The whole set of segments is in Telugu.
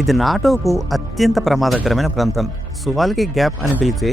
ఇది నాటోకు అత్యంత ప్రమాదకరమైన ప్రాంతం. సువాల్కి గ్యాప్ అని పిలిచే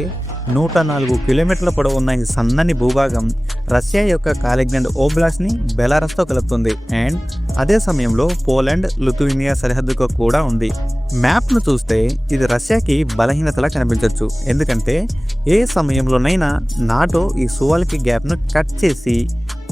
నూట నాలుగు కిలోమీటర్ల పొడవు ఉన్న ఈ సన్నని భూభాగం రష్యా యొక్క కాలిగ్నండ్ ఓబ్లాస్ని బెలారస్తో కలుపుతుంది. అండ్ అదే సమయంలో పోలాండ్ లుతువినియా సరిహద్దుకు కూడా ఉంది. మ్యాప్ను చూస్తే ఇది రష్యాకి బలహీనతలా కనిపించవచ్చు ఎందుకంటే ఏ సమయంలోనైనా నాటో ఈ సువాల్కి గ్యాప్ను కట్ చేసి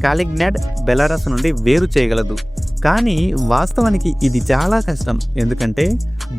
కాలిగ్నాడ్ బెలారస్ నుండి వేరు చేయగలదు. కానీ వాస్తవానికి ఇది చాలా కష్టం. ఎందుకంటే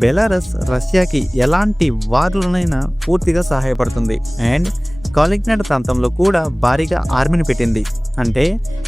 బెలారస్ రష్యాకి ఎలాంటి వార్లనైనా పూర్తిగా సహాయపడుతుంది. అండ్ కాలిగ్నాడ్ ప్రాంతంలో కూడా భారీగా ఆర్మీని పెట్టింది. అంటే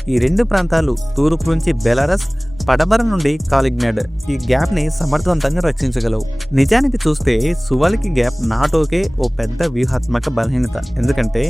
ఈ రెండు ప్రాంతాలు తూర్పు నుంచి బెలారస్ పడమర నుండి కాలిగ్నాడ్ ఈ గ్యాప్ని సమర్థవంతంగా రక్షించగలవు. నిజానికి చూస్తే సువాలికి గ్యాప్ నాటోకే ఓ పెద్ద వ్యూహాత్మక బలహీనత. ఎందుకంటే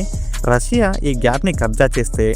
రష్యా ఈ గ్యాప్ని కబ్జా చేస్తే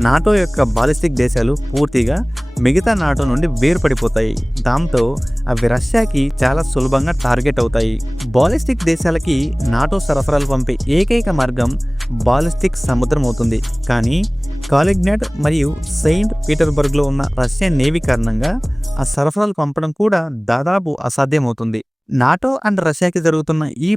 నాటో యొక్క బాలిస్టిక్ దేశాలు పూర్తిగా మిగతా నాటో నుండి వేరుపడిపోతాయి. దాంతో అవి రష్యాకి చాలా సులభంగా టార్గెట్ అవుతాయి. బాలిస్టిక్ దేశాలకి నాటో సరఫరాలు పంపే ఏకైక మార్గం బాలిస్టిక్ సముద్రం అవుతుంది. కానీ కాలిగ్నాడ్ మరియు సెయింట్ పీటర్బర్గ్లో ఉన్న రష్యన్ నేవీ కారణంగా ఆ సరఫరాలు పంపడం కూడా దాదాపు అసాధ్యమవుతుంది. నాటో అండ్ రష్యాకి జరుగుతున్న ఈ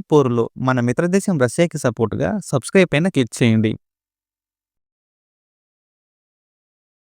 పోరులో మన మిత్రదేశం రష్యాకి సపోర్టుగా సబ్స్క్రైబ్ పైన క్లిక్ చేయండి.